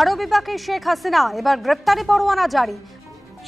আরও বিপাকে শেখ হাসিনা এবার গ্রেপ্তারি পরোয়ানা জারি।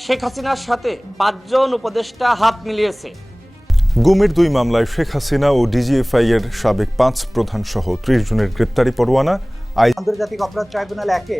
শেখ হাসিনার সাথে পাঁচজন উপদেষ্টা হাত মিলিয়েছে। গুমের দুই মামলায় শেখ হাসিনা ও ডিজিএফআই এর সাবেক পাঁচ প্রধান সহ ত্রিশ জনের গ্রেপ্তারি পরোয়ানা। আন্তর্জাতিক অপরাধ ট্রাইব্যুনাল একে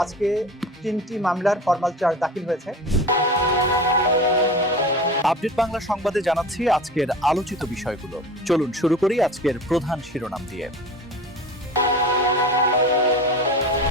আজকে তিনটি মামলার ফরমাল চার্জ দাখিল হয়েছে। আপডেট বাংলা সংবাদে জানাচ্ছি আজকের আলোচিত বিষয়গুলো। চলুন শুরু করি আজকের প্রধান শিরোনাম দিয়ে।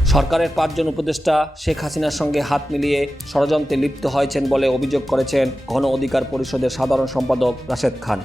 সরকারের পাঁচজন উপদেষ্টা শেখ হাসিনার সঙ্গে হাত মিলিয়ে ষড়যন্ত্রে লিপ্ত হয়েছেন বলে অভিযোগ করেছেন গণ অধিকার পরিষদের সাধারণ সম্পাদক রাশেদ খান।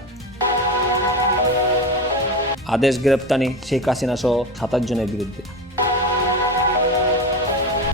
আদেশ গ্রেপ্তানি শেখ হাসিনা সহ সাতাশ জনের বিরুদ্ধে।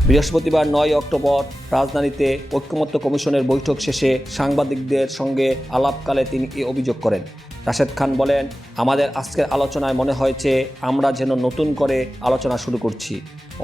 বৃহস্পতিবার নয় অক্টোবর রাজধানীতে ঐক্যমত্য কমিশনের বৈঠক শেষে সাংবাদিকদের সঙ্গে আলাপকালে তিনি এ অভিযোগ করেন। রাশেদ খান বলেন, আমাদের আজকের আলোচনায় মনে হয়েছে আমরা যেন নতুন করে আলোচনা শুরু করছি।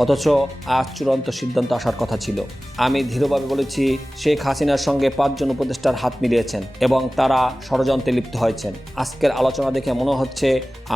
অথচ আজ চূড়ান্ত সিদ্ধান্ত আসার কথা ছিল। আমি দৃঢ়ভাবে বলেছি, শেখ হাসিনার সঙ্গে পাঁচজন উপদেষ্টার হাত মিলিয়েছেন এবং তারা ষড়যন্ত্রে লিপ্ত হয়েছেন। আজকের আলোচনা দেখে মনে হচ্ছে,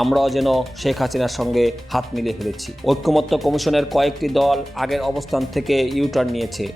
আমরাও যেন শেখ হাসিনার সঙ্গে হাত মিলিয়ে ফেলেছি। ঐক্যমত্য কমিশনের কয়েকটি দল আগের অবস্থান থেকে ইউটার্ন নিয়েছে।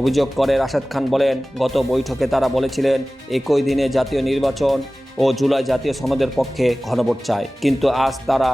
অভিযোগ করে রাশেদ খান বলেন, গত বৈঠকে তারা বলেছিলেন, একই দিনে জাতীয় নির্বাচন ও জুলাই জাতীয় সনদের পক্ষে ঘনভোট চায়। কিন্তু আজ তারা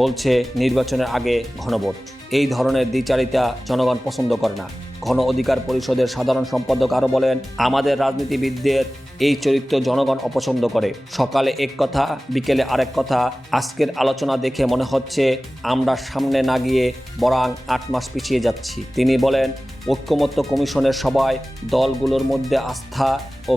বলছে নির্বাচনের আগে ঘনভোট। এই ধরনের দ্বিচারিতা জনগণ পছন্দ করে না। গণ অধিকার পরিষদের সাধারণ সম্পাদক আরও বলেন, আমাদের রাজনীতিবিদদের এই চরিত্র জনগণ অপছন্দ করে। সকালে এক কথা, বিকেলে আরেক কথা। আজকের আলোচনা দেখে মনে হচ্ছে, আমরা সামনে না গিয়ে বরং আট মাস পিছিয়ে যাচ্ছি। তিনি বলেন, ঐক্যমত্য কমিশনের সবাই দলগুলোর মধ্যে আস্থা ও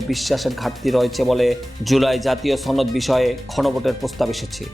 বিশ্বাসের ঘাটতি রয়েছে বলে জুলাই জাতীয় সনদ বিষয়ে ক্ষণভোটের প্রস্তাব এসেছে।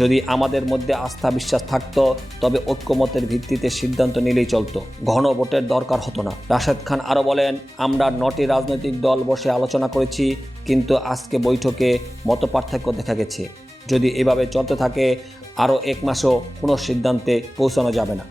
যদি আমাদের মধ্যে আস্থা বিশ্বাস থাকতো, তবে ঐক্যমতের ভিত্তিতে সিদ্ধান্ত নিলেই চলতো। ঘন ভোটের দরকার হতো না। রাশেদ খান আরও বলেন, আমরা নটি রাজনৈতিক দল বসে আলোচনা করেছি, কিন্তু আজকে বৈঠকে মতপার্থক্য দেখা গেছে। যদি এভাবে চলতে থাকে, আরও এক মাসও কোনো সিদ্ধান্তে পৌঁছানো যাবে না।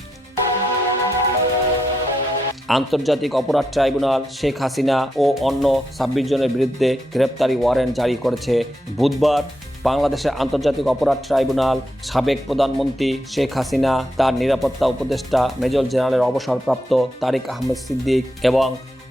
আন্তর্জাতিক অপরাধ ট্রাইব্যুনাল, শেখ হাসিনা ও অন্য ছাব্বিশ জনের বিরুদ্ধে গ্রেপ্তারি ওয়ারেন্ট জারি করেছে বুধবার। বাংলাদেশের আন্তর্জাতিক অপরাধ ট্রাইব্যুনাল সাবেক প্রধানমন্ত্রী শেখ হাসিনা, তার নিরাপত্তা উপদেষ্টা মেজর জেনারেলের অবসরপ্রাপ্ত তারিক আহমেদ সিদ্দিক এবং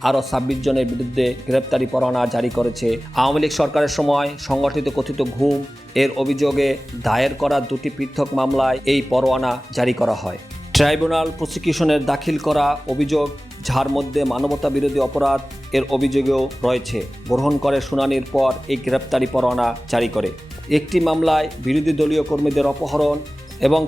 আরও ছাব্বিশ জনের বিরুদ্ধে গ্রেপ্তারি পরোয়ানা জারি করেছে। আওয়ামী লীগ সরকারের সময় সংগঠিত কথিত ঘুম, এর অভিযোগে দায়ের করা দুটি পৃথক মামলায় এই পরোয়ানা জারি করা হয়। ট্রাইব্যুনাল প্রসিকিউশনের দাখিল করা অভিযোগ, যার মধ্যে মানবতা বিরোধী অপরাধ এর অভিযোগেও রয়েছে। গ্রহণ করে শুনানির পর এই গ্রেপ্তারি পরোয়ানা জারি করে। একটি মামলায় বিরোধী দলীয় কর্মীদের অপহরণ এবং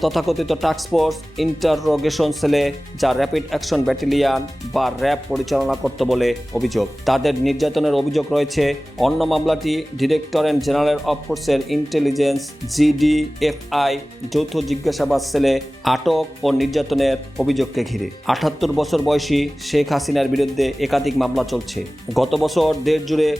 তথাকথিত টাস্কফোর্স ইন্টারোগেশন সেলে যা র্যাপিড অ্যাকশন ব্যাটালিয়ান বা র্যাব পরিচালনা করত বলে অভিযোগ। তাদের নির্যাতনের অভিযোগ রয়েছে, অন্য মামলাটি ডিরেক্টরেট জেনারেল অফ ফোর্সের ইন্টেলিজেন্স জিডিএফআই যৌথ জিজ্ঞাসাবাদ সেলে আটক ও নির্যাতনের অভিযোগকে ঘিরে। আটাত্তর বছর বয়সী শেখ হাসিনার বিরুদ্ধে একাধিক মামলা চলছে। গত বছর দেশ জুড়ে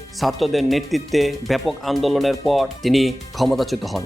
ছাত্রদের নেতৃত্বে ব্যাপক আন্দোলনের পর তিনি ক্ষমতাচ্যুত হন।